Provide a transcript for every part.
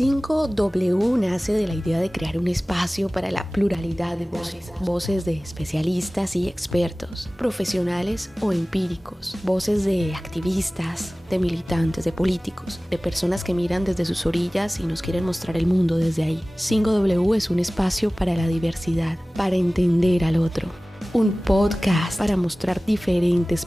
5W nace de la idea de crear un espacio para la pluralidad de voces, voces de especialistas y expertos, profesionales o empíricos, voces de activistas, de militantes, de políticos, de personas que miran desde sus orillas y nos quieren mostrar el mundo desde ahí. 5W es un espacio para la diversidad, para entender al otro. Un podcast para mostrar diferentes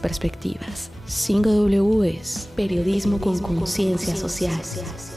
perspectivas. 5W es Periodismo con Conciencia Social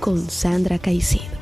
con Sandra Caicedo.